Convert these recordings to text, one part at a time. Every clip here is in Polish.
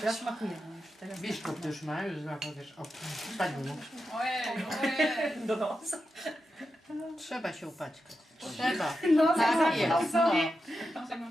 Teraz smakuje. no już Teraz Biszkopt już ma, już złapał wiesz, o, mu. Ojej, ojej. do nosa. Trzeba się upaćkać. Trzeba. No, Tak jest, no.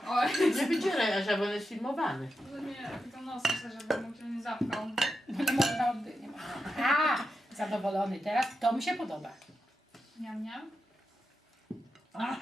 Oj, Nie wydzieraj, aż on jest filmowany. że nie, tylko nos myślę, żeby mu się nie zapchał. Nie można oddychać. Nie można. A, zadowolony. Teraz to mi się podoba. Niam, niam.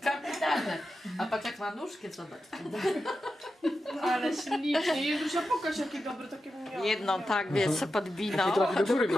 Kapitalne. A patrz jak ma nóżkę, co da. Ale ślicznie. Jezusia, pokaż jakie dobre takie miałe. Jedną tak, wiesz, co I podwinął. trochę do góry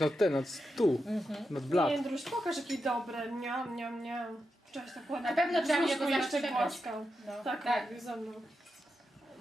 nad ten, nad stół, nad blat. Jędruś, pokaż jakie dobre. Niam, niam, niam. Cześć, tak ładnie. Na pewno trzeba mnie go jeszcze głaskał. No, Tak, tak. tak, ze mną.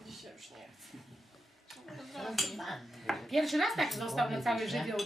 Dzisiaj już nie. Pierwszy raz tak został na cały żywioł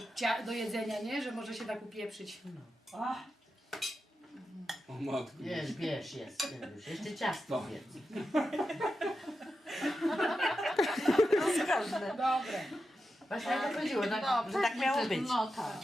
do jedzenia, nie? Że może się tak upieprzyć. Ach, O matko. Wiesz, wiesz, jest. Jeszcze ciasto jest. dobre. Właśnie jak to chodziło, tak, No, tak miało być. No tak.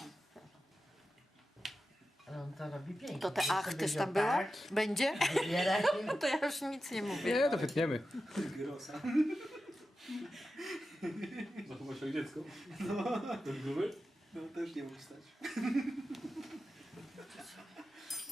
Ale on to robi pięknie. To te ach też tam było? Tak, Będzie? i To ja już nic nie mówię. Nie, to wytniemy. Zachowa się jak dziecko. Ten gruby? No też nie mógł stać.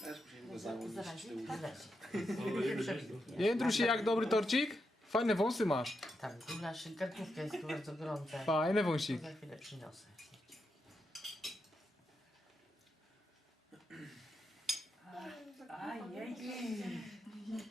Też musiałem go założyć z tyłu. Jędrusi, jak dobry torcik? Fajne wąsy masz. Tak, gulasz i kartówka jest tu bardzo gorąca. Fajny wąsik. Za chwilę przyniosę.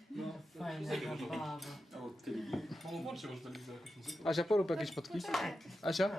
No, Fajna zabawa. A od tyłu. O, włączcie może telewizor jakąś muzykę. Asia, porób jakieś potki. Tak. Asia?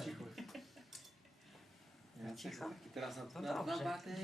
Cicho. I teraz na, To na, na dobrze. baty.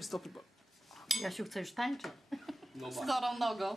Stopy. Jasiu chce już tańczyć. No Z chorą nogą.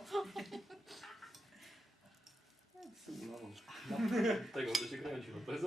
Symulował. Tego, to się kręci, no to jest...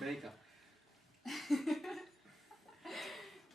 Bejka.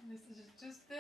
Jesteś czysty?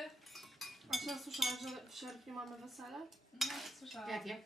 Asia, słyszałam, że w sierpniu mamy wesele? No, słyszałam. Jakie?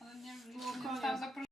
Ale nie wiem, No, nie koniec. zostałam zaproszona.